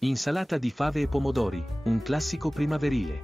Insalata di fave e pomodori, un classico primaverile.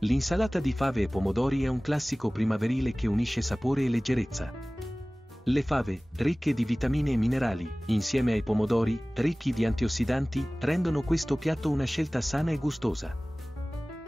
L'insalata di fave e pomodori è un classico primaverile che unisce sapore e leggerezza. Le fave, ricche di vitamine e minerali, insieme ai pomodori, ricchi di antiossidanti, rendono questo piatto una scelta sana e gustosa.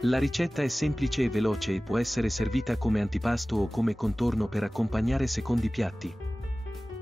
La ricetta è semplice e veloce e può essere servita come antipasto o come contorno per accompagnare secondi piatti.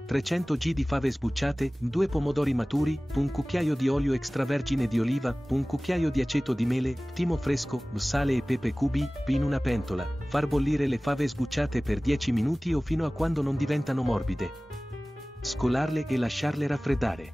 300 g di fave sbucciate, 2 pomodori maturi, un cucchiaio di olio extravergine di oliva, un cucchiaio di aceto di mele, timo fresco, sale e pepe cubi, in una pentola, far bollire le fave sbucciate per 10 minuti o fino a quando non diventano morbide. Scolarle e lasciarle raffreddare.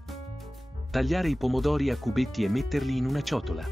Tagliare i pomodori a cubetti e metterli in una ciotola.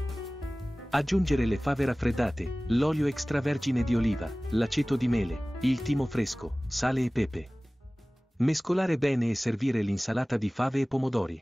Aggiungere le fave raffreddate, l'olio extravergine di oliva, l'aceto di mele, il timo fresco, sale e pepe. Mescolare bene e servire l'insalata di fave e pomodori.